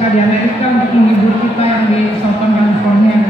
Suka di Amerika untuk menghibur kita yang di Southern California.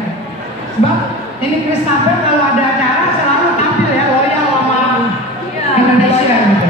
Sebab ini Chris Tucker kalau ada acara selalu tampil ya loyal sama Iya. Indonesia gitu.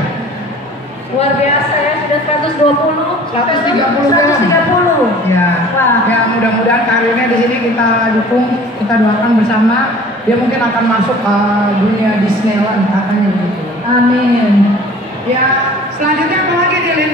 Luar biasa ya, sudah 120. 130 film. 130. Ya, Wah. ya mudah-mudahan karirnya di sini kita dukung, kita doakan bersama. Dia mungkin akan masuk ke dunia Disneyland katanya gitu. Amin. Ya, selanjutnya apa lagi nih Lin?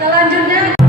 Selanjutnya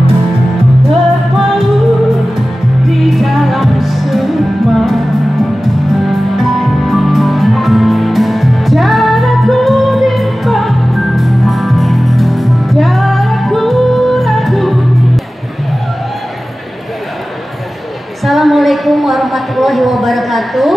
warahmatullahi wabarakatuh.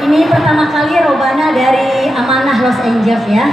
Ini pertama kali Robana dari Amanah Los Angeles ya.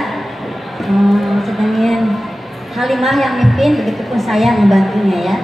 Hmm, sedangkan Halimah yang mimpin, begitupun saya membantunya ya.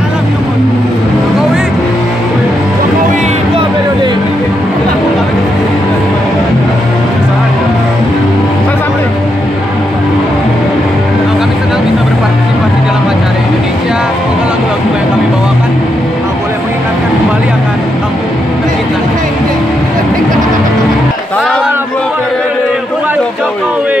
Piauí.